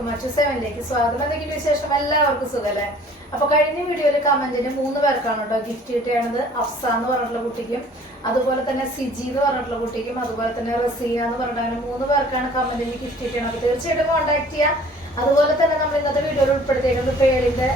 എല്ലാവർക്കും മറ്റു സെവനിലേക്ക് സ്വാഗതം. എന്തെങ്കിലും വിശേഷം? എല്ലാവർക്കും സുഖല്ലേ? അപ്പൊ കഴിഞ്ഞ വീഡിയോയിൽ കമന്റിന് മൂന്ന് പേർക്കാണ് കേട്ടോ ഗിഫ്റ്റ് കിട്ടിയാണത് അഫ്സ എന്ന് പറഞ്ഞിട്ടുള്ള കുട്ടിക്കും അതുപോലെ തന്നെ സിജി എന്ന് പറഞ്ഞിട്ടുള്ള കുട്ടിക്കും അതുപോലെ തന്നെ റസിയ എന്ന് പറഞ്ഞിട്ട് മൂന്ന് പേർക്കാണ് കമന്റിന് ഗിഫ്റ്റ് കിട്ടിയത്. അപ്പൊ തീർച്ചയായിട്ടും കോൺടാക്ട് ചെയ്യാം. അതുപോലെ തന്നെ നമ്മൾ ഇന്നത്തെ വീഡിയോയിൽ ഉൾപ്പെടുത്തിയിരിക്കുന്നത് പേരിന്റെ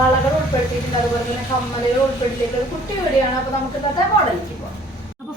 വളകൾ ഉൾപ്പെടുത്തിയിട്ടുണ്ട്. അതുപോലെ തന്നെ കമ്മലുകൾ ഉൾപ്പെടുത്തിയിട്ടുള്ള കുട്ടി വീടിയാണ് അപ്പൊ നമുക്ക് ഇന്നത്തെ മോഡലിലേക്ക് പോകാം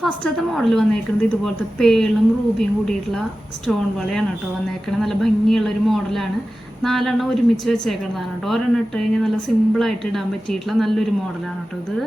ഫസ്റ്റത്തെ മോഡൽ വന്നേക്കുന്നത് ഇതുപോലത്തെ പേളും റൂബിയും കൂടിയിട്ടുള്ള സ്റ്റോൺ വളയാണ് കേട്ടോ വന്നേക്കണത്. നല്ല ഭംഗിയുള്ള ഒരു മോഡലാണ് നാലെണ്ണം ഒരുമിച്ച് വെച്ചേക്കുന്നതാണ് കേട്ടോ. ഒരെണ്ണം ഇട്ട് കഴിഞ്ഞാൽ നല്ല സിമ്പിളായിട്ട് ഇടാൻ പറ്റിയിട്ടുള്ള നല്ലൊരു മോഡലാണ് കേട്ടോ ഇത്.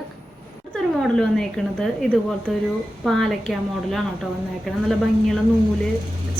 അടുത്തൊരു മോഡൽ വന്നേക്കണത് ഇതുപോലത്തെ ഒരു പാലക്ക മോഡലാണ് കേട്ടോ വന്നേക്കണത്. നല്ല ഭംഗിയുള്ള നൂൽ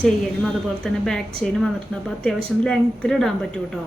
ചെയ്യാനും അതുപോലെ തന്നെ ബാക്ക് ചെയിനും വന്നിട്ടുണ്ട്. അപ്പോൾ അത്യാവശ്യം ലെങ്ത്തിൽ ഇടാൻ പറ്റും കേട്ടോ.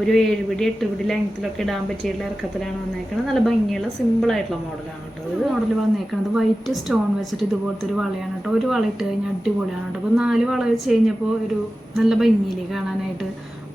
ഒരു ഏഴ് പിടി ലെങ്ത്തിലൊക്കെ ഇടാൻ പറ്റിയിട്ടുള്ള ഇറക്കത്തിലാണ് വന്നേക്കുന്നത് നല്ല ഭംഗിയുള്ള സിമ്പിൾ ആയിട്ടുള്ള മോഡലാണ് കേട്ടോ. ഇത് മോഡൽ വന്നേക്കുന്നത് വൈറ്റ് സ്റ്റോൺ വെച്ചിട്ട് ഇതുപോലത്തെ ഒരു വളയാണ് കേട്ടോ. ഒരു വള ഇട്ട് കഴിഞ്ഞാൽ അടിപൊളിയാണ് കേട്ടോ. അപ്പോൾ നാല് വള വെച്ച് കഴിഞ്ഞപ്പോൾ ഒരു നല്ല ഭംഗിയിൽ കാണാനായിട്ട്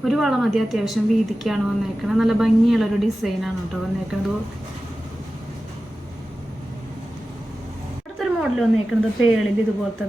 ഒരു വള മതി. അത്യാവശ്യം വീതിക്കാണ് വന്നേക്കുന്നത് നല്ല ഭംഗിയുള്ള ഒരു ഡിസൈനാണ് കേട്ടോ വന്നേക്കുന്നത് അടുത്തൊരു മോഡൽ വന്നേക്കുന്നത് പേളിൽ ഇതുപോലത്തെ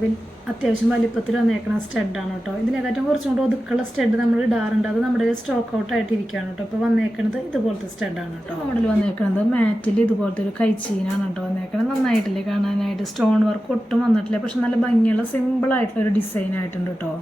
അത്യാവശ്യം വലിപ്പത്തിൽ വന്നേക്കുന്ന സ്റ്റെഡാണ് കേട്ടോ ഇതിനെക്കാട്ടും കുറച്ചും കൂടെ ഒതുക്കുള്ള സ്റ്റെഡ് നമ്മൾ ഇടാറുണ്ട്. അത് നമ്മുടെ സ്റ്റോക്ക് ഔട്ട് ആയിട്ട് ഇരിക്കുകയാണ് കേട്ടോ ഇപ്പോൾ വന്നേക്കുന്നത് ഇതുപോലത്തെ സ്റ്റെഡാണ് കേട്ടോ മോഡൽ വന്നേക്കുന്നത് മാറ്റിൽ ഇതുപോലത്തെ ഒരു കൈച്ചീനാണ് കേട്ടോ വന്നേക്കുന്നത് നന്നായിട്ടില്ലേ കാണാനായിട്ട്? സ്റ്റോൺ വർക്ക് ഒട്ടും വന്നിട്ടില്ല. പക്ഷെ നല്ല ഭംഗിയുള്ള സിമ്പിൾ ആയിട്ടുള്ള ഒരു ഡിസൈൻ ആയിട്ടുണ്ട് കേട്ടോ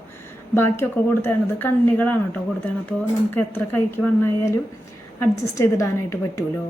ബാക്കിയൊക്കെ കൊടുത്തേണത് കണ്ണികളാണ് കേട്ടോ കൊടുത്തേണത്. അപ്പോൾ നമുക്ക് എത്ര കൈക്ക് വണ്ണായാലും അഡ്ജസ്റ്റ് ചെയ്തിടാനായിട്ട് പറ്റുമല്ലോ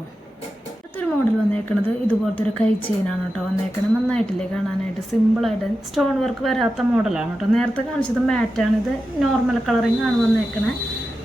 മോഡൽ വന്നേക്കണത് ഇതുപോലത്തെ ഒരു കൈ ചെയിനാണ് കേട്ടോ വന്നേക്കണത്. നന്നായിട്ടില്ലേ കാണാനായിട്ട്? സിമ്പിളായിട്ട് സ്റ്റോൺ വർക്ക് വരാത്ത മോഡലാണ് കേട്ടോ. നേരത്തെ കാണിച്ചത് മാറ്റാണ് ഇത് നോർമൽ കളറിങ് ആണ് വന്നേക്കണേ.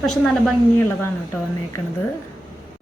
പക്ഷെ നല്ല ഭംഗിയുള്ളതാണ് കേട്ടോ വന്നേക്കണത്.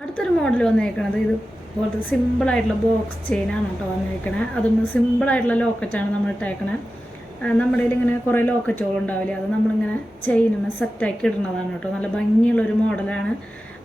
അടുത്തൊരു മോഡൽ വന്നേക്കണത് ഇത് പോലത്തെ സിമ്പിളായിട്ടുള്ള ബോക്സ് ചെയിനാണ് കേട്ടോ വന്നേക്കണേ. അതും സിമ്പിളായിട്ടുള്ള ലോക്കറ്റാണ് നമ്മൾ ഇട്ടേക്കണേ. നമ്മുടെ ഇങ്ങനെ കുറേ ലോക്കറ്റുകൾ ഉണ്ടാവില്ലേ? അത് നമ്മളിങ്ങനെ ചെയിനും സെറ്റാക്കി ഇടുന്നതാണ് കേട്ടോ. നല്ല ഭംഗിയുള്ള ഒരു മോഡലാണ്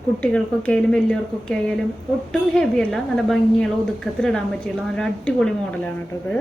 കുട്ടികൾക്കൊക്കെ ആയാലും വലിയവർക്കൊക്കെ ആയാലും ഒട്ടും ഹെവി അല്ല. നല്ല ഭംഗിയുള്ള ഒതുക്കത്തിലിടാൻ പറ്റിയുള്ള നല്ല അടിപൊളി മോഡലാണ് കേട്ടോ ഇത്.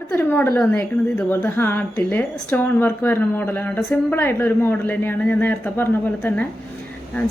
അടുത്തൊരു മോഡൽ വന്നേക്കുന്നത് ഇതുപോലത്തെ ഹാർട്ടിൽ സ്റ്റോൺ വർക്ക് വരുന്ന മോഡലാണ് കേട്ടോ. സിമ്പിളായിട്ടുള്ള ഒരു മോഡൽ തന്നെയാണ്. ഞാൻ നേരത്തെ പറഞ്ഞ പോലെ തന്നെ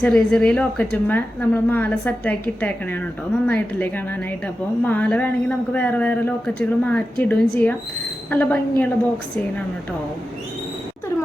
ചെറിയ ചെറിയ ലോക്കറ്റുമ്മ നമ്മൾ മാല സെറ്റാക്കി ഇട്ടേക്കണയാണ് കേട്ടോ. നന്നായിട്ടില്ലേ കാണാനായിട്ട്. അപ്പോൾ മാല വേണമെങ്കിൽ നമുക്ക് വേറെ വേറെ ലോക്കറ്റുകൾ മാറ്റി ഇടുകയും ചെയ്യാം. നല്ല ഭംഗിയുള്ള ബോക്സ് ചെയിനാണ് കേട്ടോ.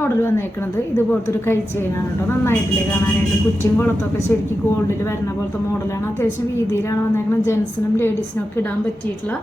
മോഡൽ വന്നേക്കുന്നത് ഇതുപോലത്തെ ഒരു കൈ ചെയിനാണ് കേട്ടോ നന്നായിട്ടില്ലേ കാണാനായിട്ട്. കുറ്റിയും കുളത്തൊക്കെ ശരിക്കും ഗോൾഡിൽ വരുന്ന പോലത്തെ മോഡലാണ് അത്യാവശ്യം വീതിയിലാണ് വന്നേക്കുന്നത് ജെൻസിനും ലേഡീസിനും ഒക്കെ ഇടാൻ പറ്റിയിട്ടുള്ള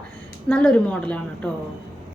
നല്ലൊരു മോഡലാണ് കേട്ടോ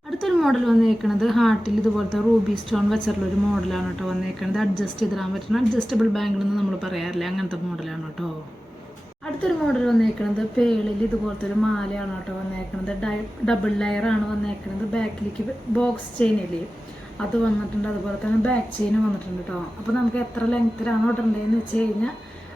അടുത്തൊരു മോഡൽ വന്നേക്കുന്നത് ഹാർട്ടിൽ ഇതുപോലത്തെ റൂബി സ്റ്റോൺ വെച്ചിട്ടുള്ള ഒരു മോഡലാണ് കേട്ടോ വന്നേക്കുന്നത് അഡ്ജസ്റ്റ് ചെയ്തിടാൻ പറ്റുന്ന അഡ്ജസ്റ്റബിൾ ബാങ്കിൾ എന്ന് നമ്മൾ പറയാറില്ല. അങ്ങനത്തെ മോഡലാണ് കേട്ടോ അടുത്തൊരു മോഡൽ വന്നേക്കുന്നത് പേളിൽ ഇതുപോലത്തെ ഒരു മാലയാണ് കേട്ടോ വന്നേക്കുന്നത് ഡബിൾ ലെയർ ആണ് വന്നേക്കുന്നത് ബാക്കിലേക്ക് ബോക്സ് ചെയിൻ ഇല്ലേ? അത് വന്നിട്ടുണ്ട് അതുപോലെ തന്നെ ബാക്ക് ചെയിനും വന്നിട്ടുണ്ട് കേട്ടോ അപ്പോൾ നമുക്ക് എത്ര ലെങ്ത്തിലാണ് ഇടേണ്ടതെന്ന് വെച്ച് കഴിഞ്ഞാൽ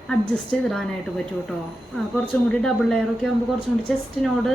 അഡ്ജസ്റ്റ് ചെയ്തിടാനായിട്ട് പറ്റും കേട്ടോ കുറച്ചും കൂടി ഡബിൾ ലെയർ ഒക്കെ ആകുമ്പോൾ കുറച്ചും കൂടി ചെസ്റ്റിനോട്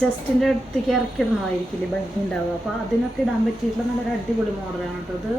ചെസ്റ്റിന്റെ അടുത്തേക്ക് ഇറക്കിടണമായിരിക്കില്ലേ ഭംഗി ഉണ്ടാവുക അപ്പോൾ അതിനൊക്കെ ഇടാൻ പറ്റിയിട്ടുള്ള നല്ലൊരു അടിപൊളി മോഡലാണ് കേട്ടോ അത്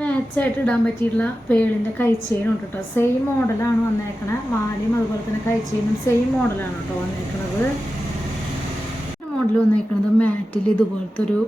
മാച്ചായിട്ട് ഇടാൻ പറ്റിയിട്ടുള്ള പേളിന്റെ കൈച്ചെയിനും ഉണ്ട് കേട്ടോ സെയിം മോഡലാണ് വന്നേക്കണേ. മാലയും അതുപോലെ തന്നെ കൈച്ചെയിനും സെയിം മോഡലാണ് കേട്ടോ വന്നേക്കണത്. മോഡൽ വന്നേക്കണത് മാറ്റിൽ ഇതുപോലത്തെ ഒരു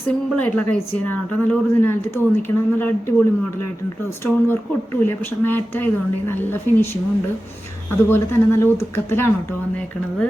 സിമ്പിൾ ആയിട്ടുള്ള കൈച്ചെയിനാണ് കേട്ടോ നല്ല ഒറിജിനാലിറ്റി തോന്നിക്കണം നല്ല അടിപൊളി മോഡലായിട്ടുണ്ട് കേട്ടോ സ്റ്റോൺ വർക്ക് ഒട്ടുമില്ല പക്ഷെ മാറ്റ് ആയതുകൊണ്ട് നല്ല ഫിനിഷിംഗ് ഉണ്ട്. അതുപോലെ തന്നെ നല്ല ഒതുക്കത്തിലാണ് കേട്ടോ വന്നേക്കണത്.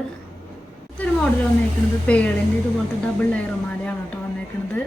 ഇത്തരം മോഡൽ വന്നേക്കണത് പേളിന്റെ ഇതുപോലത്തെ ഡബിൾ ലെയർ മാലയാണ് കേട്ടോ വന്നേക്കണത്.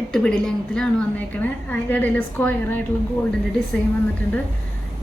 എട്ട് പിടി ലെങ്ത്തിലാണ് വന്നേക്കണത് അതിന്റെ ഇടയിൽ സ്ക്വയർ ആയിട്ടുള്ള ഗോൾഡിന്റെ ഡിസൈൻ വന്നിട്ടുണ്ട്.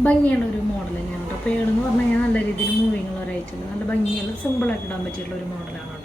ഭംഗിയുള്ള ഒരു മോഡൽ തന്നെയാണ് കേട്ടോ പേളെന്ന് പറഞ്ഞു കഴിഞ്ഞാൽ നല്ല രീതിയിൽ മൂവിങ്ങുള്ള ഒരു ഐറ്റം നല്ല ഭംഗിയുള്ള സിമ്പിളായിട്ട് ഇടാൻ പറ്റിയിട്ടുള്ള ഒരു മോഡലാണ് കേട്ടോ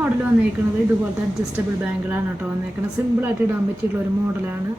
മോഡൽ വന്നേക്കുന്നത് ഇതുപോലത്തെ അഡ്ജസ്റ്റബിൾ ബാങ്കിളാണ് കേട്ടോ വന്നേക്കുന്നത് സിമ്പിളായിട്ട് ഇടാൻ പറ്റിയിട്ടുള്ള ഒരു മോഡലാണ്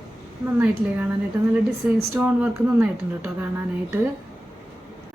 നന്നായിട്ടില്ലേ കാണാനായിട്ട്? നല്ല ഡിസൈൻ സ്റ്റോൺ വർക്ക് നന്നായിട്ടുണ്ട് കേട്ടോ കാണാനായിട്ട്.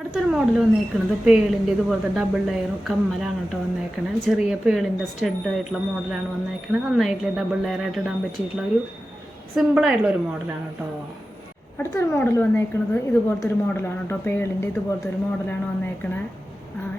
അടുത്തൊരു മോഡൽ വന്നേക്കുന്നത് പേളിന്റെ ഇതുപോലത്തെ ഡബിൾ ലെയർ കമ്മലാണ് കേട്ടോ വന്നേക്കണത്. ചെറിയ പേളിന്റെ സ്റ്റഡ് ആയിട്ടുള്ള മോഡലാണ് വന്നേക്കണത്. നന്നായിട്ടില്ല ഡബിൾ ലെയർ ആയിട്ട് ഇടാൻ പറ്റിയിട്ടുള്ള ഒരു സിമ്പിളായിട്ടുള്ള ഒരു മോഡലാണ് കേട്ടോ അടുത്തൊരു മോഡൽ വന്നേക്കുന്നത് ഇതുപോലത്തെ ഒരു മോഡലാണ് കേട്ടോ പേളിന്റെ ഇതുപോലത്തെ ഒരു മോഡലാണ് വന്നേക്കണത്.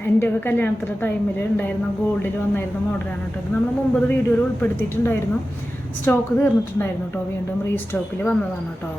എന്റെ ഒക്കെ കല്യാണത്തിന്റെ ടൈമിൽ ഉണ്ടായിരുന്ന ഗോൾഡിൽ വന്നായിരുന്ന മോഡലാണ് കേട്ടോ. നമ്മൾ മുമ്പത് വീഡിയോയിൽ ഉൾപ്പെടുത്തിയിട്ടുണ്ടായിരുന്നു. സ്റ്റോക്ക് തീർന്നിട്ടുണ്ടായിരുന്നു കേട്ടോ വീണ്ടും റീസ്റ്റോക്കിൽ വന്നതാണ് കേട്ടോ.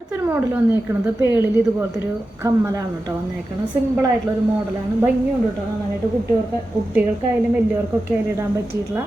അടുത്തൊരു മോഡൽ വന്നേക്കണത് പേളിൽ ഇതുപോലത്തെ ഒരു കമ്മലാണ് കേട്ടോ വന്നേക്കണത്. സിമ്പിൾ ആയിട്ടുള്ള ഒരു മോഡലാണ് ഭംഗിയുണ്ട് കേട്ടോ കാണാനായിട്ട്. കുട്ടികൾക്ക് കുട്ടികൾക്കായാലും വലിയവർക്കൊക്കെ ആയാലും ഇടാൻ പറ്റിയിട്ടുള്ള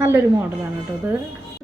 നല്ലൊരു മോഡലാണ് കേട്ടോ ഇത്.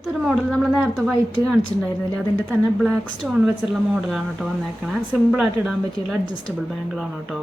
അടുത്തൊരു മോഡൽ നമ്മൾ നേരത്തെ വൈറ്റ് കാണിച്ചിട്ടുണ്ടായിരുന്നില്ല? അതിന്റെ തന്നെ ബ്ലാക്ക് സ്റ്റോൺ വെച്ചിട്ടുള്ള മോഡലാണ് കേട്ടോ വന്നേക്കണേ. സിമ്പിളായിട്ട് ഇടാൻ പറ്റിയുള്ള അഡ്ജസ്റ്റബിൾ ബാങ്കിളാണ് കേട്ടോ.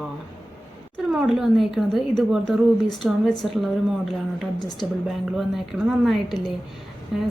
ഒരു മോഡൽ വന്നേക്കണത് ഇതുപോലത്തെ റൂബി സ്റ്റോൺ വെച്ചിട്ടുള്ള ഒരു മോഡലാണ് കേട്ടോ. അഡ്ജസ്റ്റബിൾ ബാങ്കിൾ വന്നേക്കണത് നന്നായിട്ടില്ലേ?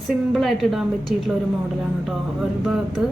സിമ്പിളായിട്ട് ഇടാൻ പറ്റിയിട്ടുള്ള ഒരു മോഡലാണ് കേട്ടോ. ഒരു ഭാഗത്ത്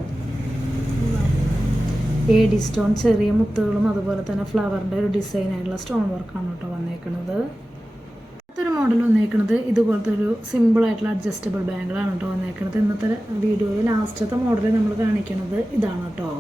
എ ഡി സ്റ്റോൺ ചെറിയ മുത്തുകളും അതുപോലെ തന്നെ ഫ്ലവറിന്റെ ഒരു ഡിസൈനായിട്ടുള്ള സ്റ്റോൺ വർക്കാണ് കേട്ടോ വന്നേക്കണത്. അടുത്തൊരു മോഡൽ വന്നേക്കുന്നത് ഇതുപോലത്തെ ഒരു സിമ്പിൾ ആയിട്ടുള്ള അഡ്ജസ്റ്റബിൾ ബാങ്കിളാണ് കേട്ടോ വന്നേക്കുന്നത് ഇന്നത്തെ വീഡിയോയിൽ ലാസ്റ്റത്തെ മോഡൽ നമ്മൾ കാണിക്കുന്നത് ഇതാണ് കേട്ടോ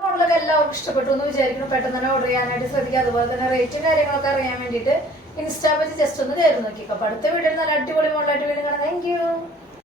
മോഡലൊക്കെ എല്ലാവർക്കും ഇഷ്ടപ്പെട്ടു എന്ന് വിചാരിക്കുന്നു. പെട്ടെന്ന് തന്നെ ഓർഡർ ചെയ്യാനായിട്ട് ശ്രദ്ധിക്കുക. അതുപോലെ തന്നെ റേറ്റും കാര്യങ്ങളൊക്കെ അറിയാൻ വേണ്ടിയിട്ട് ഇൻസ്റ്റാ പേജ് ജസ്റ്റ് ഒന്ന് കയറി നോക്കിക്കോ. അപ്പോൾ അടുത്ത വീഡിയോയിൽ നല്ല അടിപൊളി മോഡലായിട്ട് വീണ്ടും കാണാം. താങ്ക്